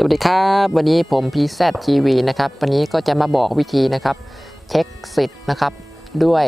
สวัสดีครับวันนี้ผมพีซทีวีนะครับวันนี้ก็จะมาบอกวิธีนะครับเช็คสิทธิ์นะครับด้วย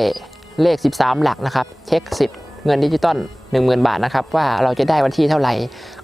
เลข 13 หลักนะครับเช็คสิทธิ์เงินดิจิตอล10,000 บาทนะครับว่าเราจะได้วันที่เท่าไหร่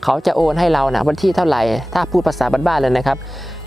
เขาจะโอนให้เรานะวันที่เท่าไหร่ ถ้าพูดภาษาบ้านๆเลยนะครับ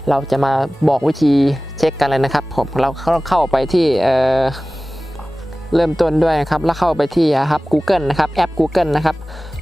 เราจะมาบอกวิธีเช็คกันเลยนะครับผมเราเข้าไปที่ เริ่มต้นด้วยนะครับแล้วเข้าไปที่ครับ Google นะครับแอป Google นะครับ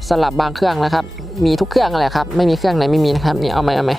สลับบางเครื่องนะครับ มีทุกเครื่องอะไรครับไม่มีเครื่องไหนไม่มีนะครับนี่เอาไหมเอาไหม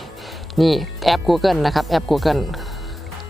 นี่แอป Google นะครับแอป Google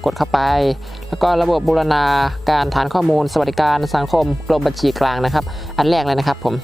กดเข้าไป แล้วก็ระบบบูรณาการฐานข้อมูล สวัสดิการสังคมกรมบัญชีกลางนะครับ อันแรกเลยนะครับผม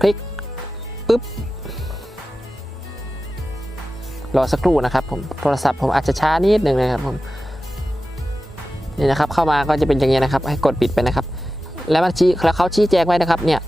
คลิกปุ๊บรอสักครู่นะครับผมโทรศัพท์ผมอาจจะช้านิดหนึ่งนะครับผมนี่นะครับเข้ามาก็จะเป็นอย่างนี้นะครับ ให้กดปิดไปนะครับ แล้วมันชี้แล้วเขาชี้แจงไว้นะครับเนี่ย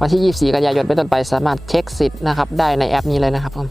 วันที่ 24 กันยายนเป็นต้นไปสามารถเช็คสิทธิ์นะครับได้ในแอปนี้เลยนะครับผม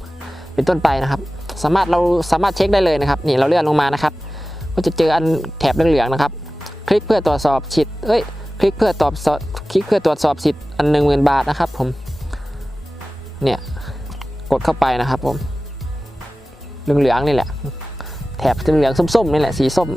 เป็นต้นไปนะครับ สามารถเราสามารถเช็คได้เลยนะครับนี่เราเลื่อนลงมานะครับ ก็จะเจออันแถบเหลืองๆนะครับ คลิกเพื่อตรวจสอบสิทธิ์เอ้ยคลิกเพื่อตรวจสอบคลิกเพื่อตรวจสอบสิทธิ์อันหนึ่งหมื่นบาทนะครับผมเนี่ยกดเข้าไปนะครับผมเหลืองๆนี่แหละ แถบเหลืองส้มๆนี่แหละสีส้ม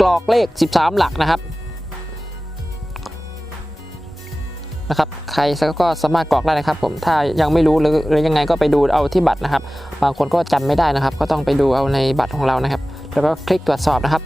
กรอกเลข 13 หลักนะครับนะครับใครก็สามารถกรอกได้นะครับ ผมถ้ายังไม่รู้หรือหรือยังไงก็ไปดูเอาที่บัตรนะครับ บางคนก็จำไม่ได้นะครับ ก็ต้องไปดูเอาในบัตรของเรานะครับ แล้วก็คลิกตรวจสอบนะครับ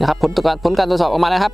นะครับผลตรวจผลการตรวจสอบออกมาแล้วครับ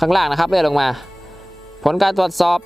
ข้างล่างนะครับเลื่อนลงมา ผลการตรวจสอบ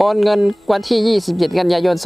โอนเงินวันที่ 27 กันยายน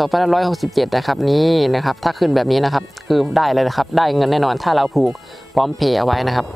2567 นะครับนี่นะครับ ถ้าขึ้นแบบนี้นะครับ คือได้เลยนะครับ ได้เงินแน่นอน ถ้าเราผูกพร้อมเพย์เอาไว้นะครับ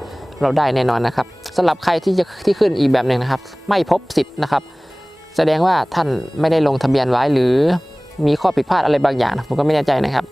เราได้แน่นอนนะครับสำหรับใครที่จะที่ขึ้นอีกแบบหนึ่งนะครับ ไม่พบสิทธิ์นะครับ แสดงว่าท่านไม่ได้ลงทะเบียนไว้หรือมีข้อผิดพลาดอะไรบางอย่างผมก็ไม่แน่ใจนะครับ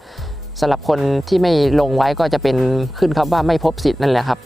สำหรับคนที่ไม่ลงไว้ก็จะเป็นขึ้นคำว่าไม่พบสิทธิ์นั่นแหละครับ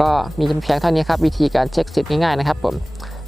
ก็มีเพียงเท่านี้ครับวิธีการเช็คสิทธิ์ง่ายๆนะครับผม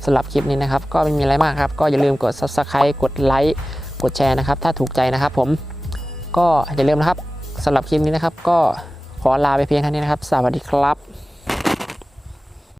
สำหรับคลิปนี้นะครับ ก็ไม่มีอะไรมากครับ ก็อย่าลืมกด subscribe กดไลค์กดแชร์นะครับ ถ้าถูกใจนะครับผมก็อย่าลืมนะครับสำหรับคลิปนี้นะครับ ก็ขอลาไปเพียงเท่านี้นะครับ สวัสดีครับ